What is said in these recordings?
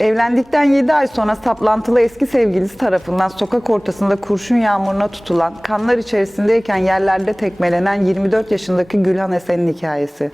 Evlendikten 7 ay sonra saplantılı eski sevgilisi tarafından sokak ortasında kurşun yağmuruna tutulan, kanlar içerisindeyken yerlerde tekmelenen 24 yaşındaki Gülhan Esen'in hikayesi.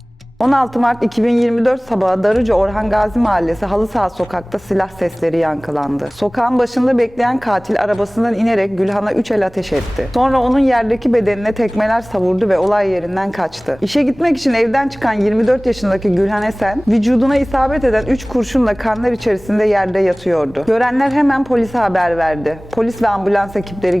...16 Mart 2024 sabahı Darıca Orhan Gazi Mahallesi Halı Saha Sokak'ta silah sesleri yankılandı. Sokağın başında bekleyen katil arabasından inerek Gülhan'a 3 el ateş etti. Sonra onun yerdeki bedenine tekmeler savurdu ve olay yerinden kaçtı. İşe gitmek için evden çıkan 24 yaşındaki Gülhan Esen, vücuduna isabet eden 3 kurşunla kanlar içerisinde yerde yatıyordu. Görenler hemen polise haber verdi. Polis ve ambulans ekipleri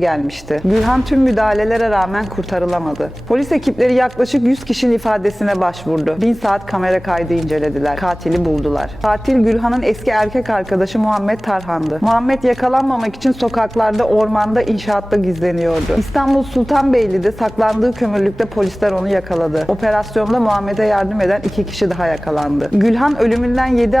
gelmişti. Gülhan tüm müdahalelere rağmen kurtarılamadı. Polis ekipleri yaklaşık 100 kişinin ifadesine başvurdu. 1000 saat kamera kaydı incelediler. Katili buldular. Katil Gülhan'ın eski erkek arkadaşı Muhammed Tarhan'dı. Muhammed yakalanmamak için sokaklarda, ormanda, inşaatta gizleniyordu. İstanbul Sultanbeyli'de saklandığı kömürlükte polisler onu yakaladı. Operasyonda Muhammed'e yardım eden iki kişi daha yakalandı. Gülhan ölümünden 7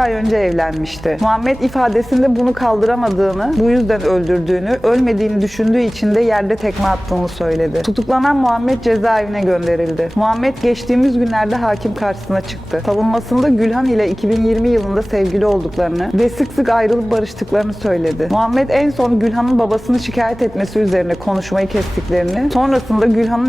ay önce evlenmişti. Muhammed ifadesinde bunu kaldıramadığını, bu yüzden öldürdüğünü, ölmediğini düşündüğü için de yerde tekme attığını söyledi. Tutuklanan Muhammed cezaevine gönderildi. Muhammed geçtiğimiz günlerde hakim karşısına çıktı. Savunmasında Gülhan ile 2020 yılında sevgili olduklarını ve sık sık ayrılıp barıştıklarını söyledi. Muhammed en son Gülhan'ın babasını şikayet etmesi üzerine konuşmayı kestiklerini, sonrasında Gülhan'ın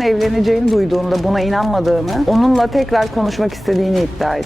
evleneceğini duyduğunda buna inanmadığını, onunla tekrar konuşmak istediğini iddia etti.